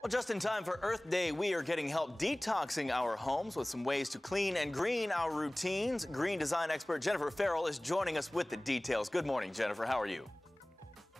Well, just in time for Earth Day, we are getting help detoxing our homes with some ways to clean and green our routines. Green design expert Jennifer Farrell is joining us with the details. Good morning, Jennifer. How are you?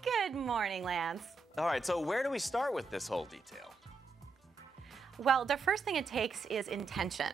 Good morning, Lance. All right, so where do we start with this whole detail? Well, the first thing it takes is intention.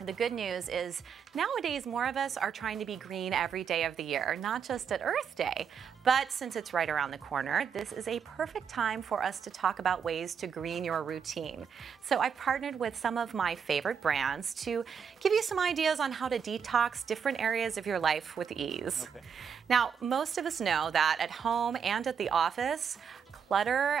The good news is nowadays more of us are trying to be green every day of the year, not just at Earth Day. But since it's right around the corner, this is a perfect time for us to talk about ways to green your routine. So I partnered with some of my favorite brands to give you some ideas on how to detox different areas of your life with ease. Okay. Now, most of us know that at home and at the office, clutter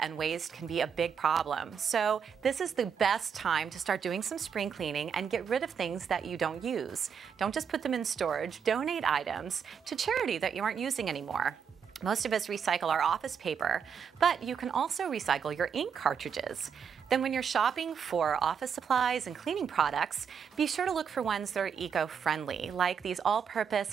and waste can be a big problem. So this is the best time to start doing some spring cleaning and get rid of things that you don't use. Don't just put them in storage, donate items to charity that you aren't using anymore. Most of us recycle our office paper, but you can also recycle your ink cartridges. Then when you're shopping for office supplies and cleaning products, be sure to look for ones that are eco-friendly, like these all-purpose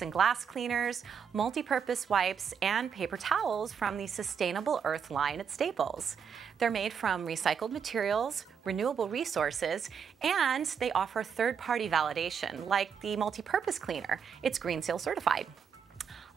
and glass cleaners, multi-purpose wipes, and paper towels from the Sustainable Earth line at Staples. They're made from recycled materials, renewable resources, and they offer third-party validation, like the multi-purpose cleaner. It's Green Seal certified.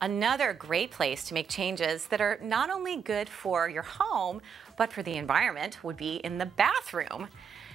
Another great place to make changes that are not only good for your home, but for the environment would be in the bathroom.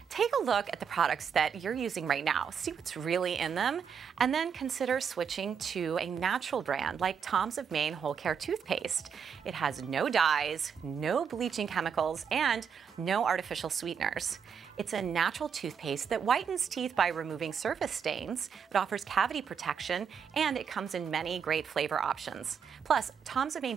Take a look at the products that you're using right now, see what's really in them, and then consider switching to a natural brand like Tom's of Maine Whole Care Toothpaste. It has no dyes, no bleaching chemicals, and no artificial sweeteners. It's a natural toothpaste that whitens teeth by removing surface stains. It offers cavity protection, and it comes in many great flavor options. Plus, Tom's of Maine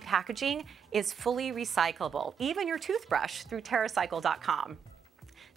packaging is fully recyclable, even your toothbrush through TerraCycle.com.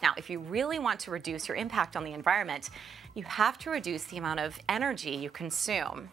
Now, if you really want to reduce your impact on the environment, you have to reduce the amount of energy you consume.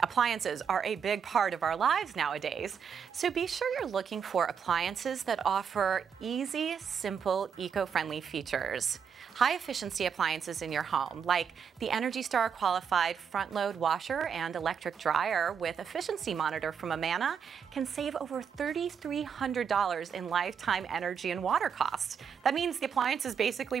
Appliances are a big part of our lives nowadays, so be sure you're looking for appliances that offer easy, simple, eco-friendly features. High efficiency appliances in your home, like the Energy Star qualified front load washer and electric dryer with efficiency monitor from Amana, can save over $3,300 in lifetime energy and water costs. That means the appliances basically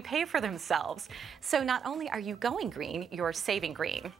pay for themselves. So not only are you going green, you're saving green.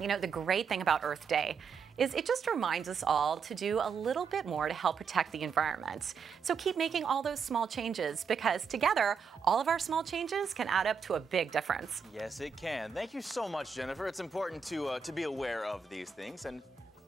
You know, the great thing about Earth Day is it just reminds us all to do a little bit more to help protect the environment. So keep making all those small changes because together, all of our small changes can add up to a big difference. Yes, it can. Thank you so much, Jennifer. It's important to, uh, to be aware of these things and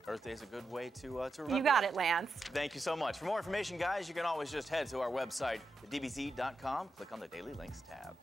Earth Day is a good way to, uh, to remember. You got it, Lance. Thank you so much. For more information, guys, you can always just head to our website, thedbz.com, click on the Daily Links tab.